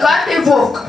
налякати вовка.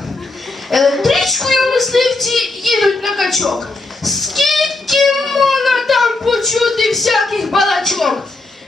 Електричкою мисливці їдуть на качок. Скільки можна там почути всяких балачок?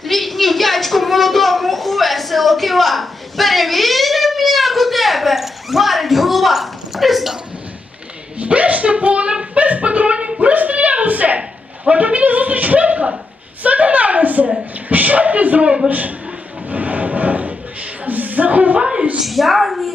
Літній дядько молодому весело кива. Перевірив, як у тебе варить голова. Пристав. Йдеш ти полем, без патронів, розстріляв усе. А тобі на зустріч вовка? Сатана несе. Що ти зробиш? Заховаюсь в ямі,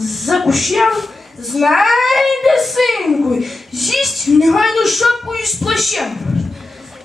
за кущем, знайде синку, з'їсть негайну шапкою з плащем.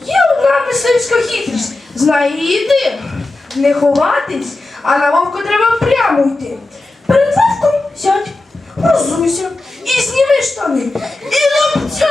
Є одна мисливська хитрість, знає її. Не ховатись, а на вовка треба прямо йти. Перед вовком сядь, розуйся і зніми штани. І лапцяй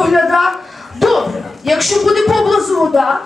догляда. Добре, якщо буде поблизу вода,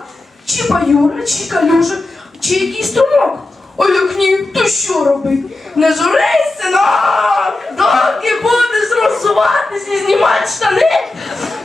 чи баюра, чи калюжа, чи якийсь струмок. А як ні, то що робить? Не журись, синок! Доки будеш розсуватись і знімати штани,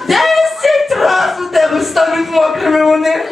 десять разів у тебе стануть мокрими вони.